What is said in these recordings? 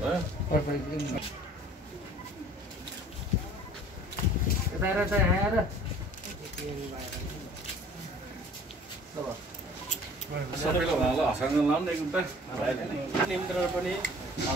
यता यहाँ आएर न निमन्त्रण पनि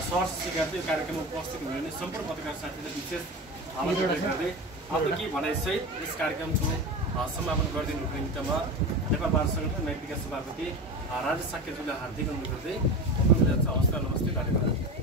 सहर शिकार यो कार्यक्रममा उपस्थित हुनुहुने सम्पूर्ण पत्रकार साथीलाई विशेष गर्दै आफ्नो के भनाइसहित यस कार्यक्रमको समापन गरिदिनुको निमित्तमा नेपाल बाल सङ्गठन विकास सभापति राजेश साक्यज्यूलाई हार्दिक अनुरोध गर्दै हवस् नमस्ते धन्यवाद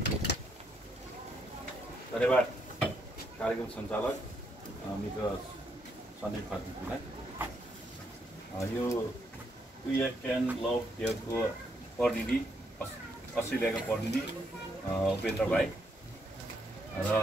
धन्यवाद। कार्यक्रम सञ्चालक मित्र सन्दीप खर्तीजीलाई अ, यो यु क्यान लभ डेको प्रतिनिधि अस- अस्ट्रेलियाका प्रतिनिधि उपेन्द्र भाइ। र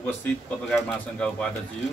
उपस्थित पत्रकार महासङ्घका उपाध्यक्षज्यू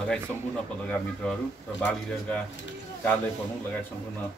लगायत सम्पूर्ण पत्रकार मित्रहरू र बाल गृहका कार्यालय प्रमुख लगायत सम्पूर्ण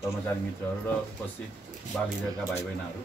कर्मचारी मित्रहरू र उपस्थित बाल गृहका भाइ बहिनीहरू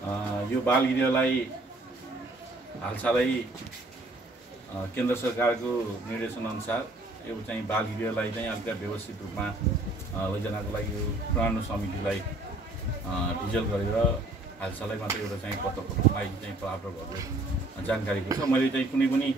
यो बाल गृहलाई हालसालै केन्द्र सरकारको निर्देशनअनुसार यो चाहिँ बाल गृहलाई चाहिँ अलिकति व्यवस्थित रूपमा लैजानको लागि यो पुरानो समितिलाई डिजल गरेर हालसालै मात्रै एउटा चाहिँ पत्रलाई चाहिँ प्राप्त भएको जानकारीको छ। मैले चाहिँ कुनै पनि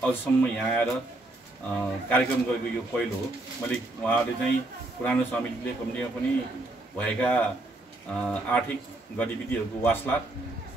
अझसम्म यहाँ आएर कार्यक्रम गरेको यो पहिलो हो। मैले उहाँहरूले चाहिँ पुरानो समितिले कम्तीमा पनि भएका आर्थिक गतिविधिहरूको वासलात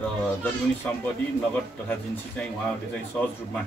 र जति पनि सम्पत्ति नगद तथा जिन्सी चाहिँ उहाँहरूले चाहिँ सहज रूपमा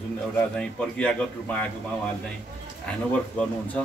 जुन एउटा चाहिँ प्रक्रियागत रूपमा आएकोमा उहाँले चाहिँ ह्यान्डओभर गर्नुहुन्छ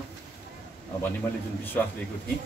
भन्ने मैले जुन विश्वास लिएको थिएँ।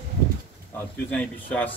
त्यो चाहिँ विश्वास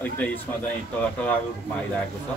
अलिकति यसमा चाहिँ टगा रूपमा आइरहेको छ।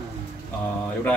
एउटा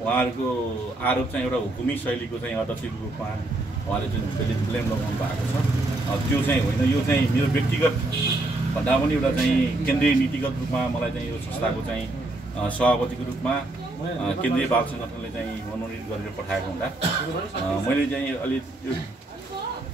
उहाँहरूको आरोप चाहिँ एउटा हुकुमी शैलीको चाहिँ अध्यक्षको रूपमा उहाँले जुन ब्लेम लगाउनु भएको छ। त्यो चाहिँ होइन यो चाहिँ मेरो व्यक्तिगत भन्दा पनि एउटा चाहिँ केन्द्रीय नीतिगत रूपमा मलाई चाहिँ यो संस्थाको चाहिँ सभापतिको रूपमा केन्द्रीय बाल सङ्गठनले चाहिँ मनोनित गरेर पठाएको हुँदा मैले चाहिँ अलिक यो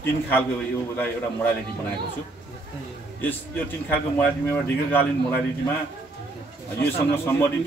तिन खालको योलाई एउटा मोडालिटी बनाएको छु। यस यो तिन खालको मोडालिटीमा एउटा दीर्घकालीन मोडालिटीमा योसँग सम्बन्धित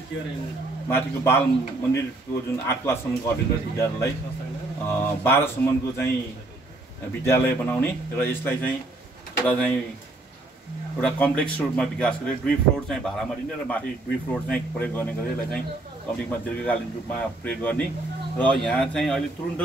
माथिको बाल मन्दिरको जुन आठ क्लाससम्मको अध्ययनरत विद्यालयलाई बाह्रसम्मको चाहिँ विद्यालय बनाउने र यसलाई चाहिँ एउटा चाहिँ एउटा कम्प्लेक्स रूपमा विकास गरेर दुई फ्लोर चाहिँ भाडामा दिने र माथि दुई फ्लोर चाहिँ प्रयोग गर्ने गरेर यसलाई चाहिँ कम्तीमा दीर्घकालीन रूपमा प्रयोग गर्ने। र यहाँ चाहिँ अहिले तुरुन्त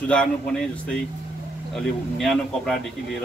सुधार्नुपर्ने जस्तै अलि न्यानो कपडादेखि लिएर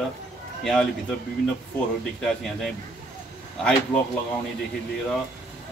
यहाँ अहिले भित्र विभिन्न फोहोरहरू देखिरहेको छ। यहाँ चाहिँ हाई ब्लक लगाउनेदेखि लिएर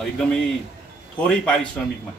एकदमै थोरै पारिश्रमिकमा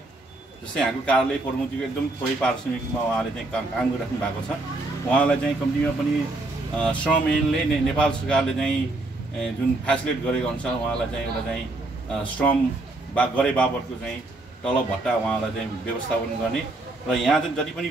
जस्तै यहाँको कार्यालय प्रमुखजीको एकदम थोरै पारिश्रमिकमा उहाँले चाहिँ काम काम गरिराख्नु भएको छ। उहाँलाई चाहिँ कम्तीमा पनि श्रम ऐनले नेपाल सरकारले चाहिँ जुन फेसिलिट गरेको अनुसार उहाँलाई चाहिँ एउटा चाहिँ श्रम बा गरे बापतको चाहिँ तलब भत्ता उहाँलाई चाहिँ व्यवस्थापन गर्ने। र यहाँ चाहिँ जति पनि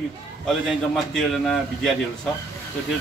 अहिले चाहिँ जम्मा तेह्रजना विद्यार्थीहरू छ त्यो त्यो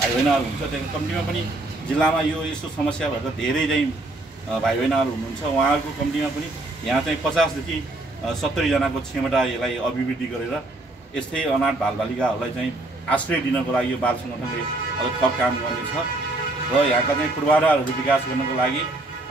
भाइ बहिनीहरू हुन्छ त्यहाँ कम्तीमा पनि जिल्लामा यो यस्तो समस्या भएर धेरै चाहिँ भाइ बहिनीहरू हुनुहुन्छ। उहाँहरूको कम्तीमा पनि यहाँ चाहिँ पचासदेखि सत्तरीजनाको क्षमता यसलाई अभिवृद्धि गरेर यस्तै अनाथ बालबालिकाहरूलाई चाहिँ आश्रय दिनको लागि यो बाल सङ्गठनले अलिक थप काम गर्नेछ। र यहाँका चाहिँ पूर्वाधारहरू विकास गर्नको लागि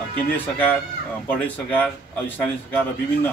केन्द्रीय सरकार प्रदेश सरकार स्थानीय सरकार र विभिन्न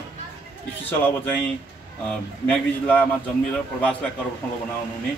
स्पेसल अब चाहिँ म्याग्दी जिल्लामा जन्मेर प्रवासलाई कर्मफल बनाउनु हुने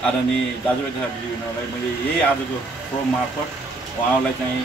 आदरणीय दाजुभाइ तथा दिदीबहिनीहरूलाई मैले यही आजको प्रोग्राम मार्फत उहाँहरूलाई चाहिँ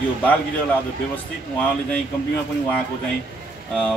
यो बाल गृहलाई आज व्यवस्थित उहाँले चाहिँ कम्तीमा पनि उहाँको चाहिँ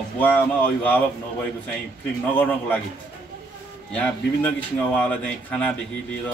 बुवामा अभिभावक नभएको चाहिँ फिल नगर्नको लागि यहाँ विभिन्न किसिमका उहाँलाई चाहिँ खानादेखि लिएर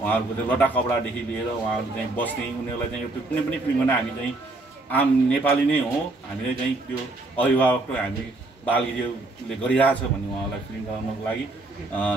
उहाँहरूको चाहिँ लटा कपडादेखि लिएर उहाँहरू चाहिँ बस्ने उनीहरूलाई चाहिँ त्यो कुनै पनि फिल्म गर्न हामी चाहिँ आम नेपाली नै हो। हामीले चाहिँ त्यो अभिभावकको हामी बालगिरीले गरिरहेछ भन्ने उहाँलाई फिल्म गराउनको लागि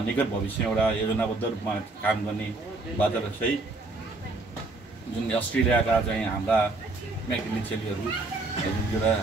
निकट भविष्य एउटा योजनाबद्ध रूपमा काम गर्ने बाजारसहित जुन अस्ट्रेलियाका चाहिँ हाम्रा म्याक्टिली चेलीहरू जुन एउटा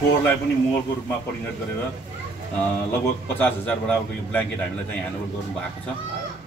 फोहोरलाई पनि मोहरको रूपमा परिणत गरेर लगभग पचास हजार बराबरको यो ब्ल्याङ्केट हामीलाई चाहिँ ह्यान्डओभर गर्नुभएको छ।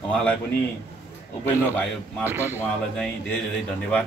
उहाँलाई पनि उपेन्द्र भाइ मार्फत उहाँलाई चाहिँ धेरै धेरै धन्यवाद।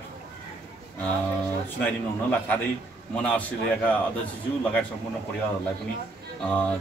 सुनाइदिनु हुनलाई साथै मना अस्ट्रेलियाका अध्यक्षज्यू लगायत सम्पूर्ण परिवारहरूलाई पनि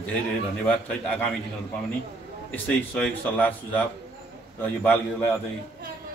धेरै धेरै धन्यवाद। सहित आगामी दिनहरूमा पनि यस्तै सहयोग सल्लाह सुझाव र यो बालगृहलाई अझै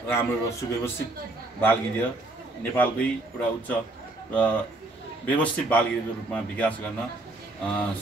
राम्रो र सुव्यवस्थित बालगृह नेपालकै एउटा उच्च र व्यवस्थित बालगृहको रूपमा विकास गर्न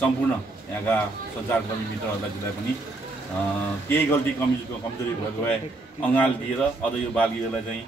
सम्पूर्ण यहाँका सञ्चारकर्मी मित्रहरूलाई पनि केही गल्ती कमी कमजोरी भएको भए अँगाल दिएर अझ यो बालगृहलाई चाहिँ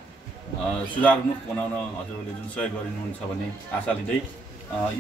सुधारमुख बनाउन हजुरहरूले जुन सहयोग गरिनुहुन्छ भन्ने आशा लिँदै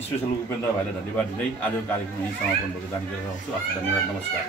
स्पेसल उपेन्द्र भाइलाई धन्यवाद दिँदै आजको कार्यक्रम यहीँ समापन भएको जानकारी गराउँछु हस् धन्यवाद नमस्कार।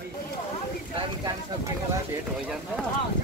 Đây là căn 多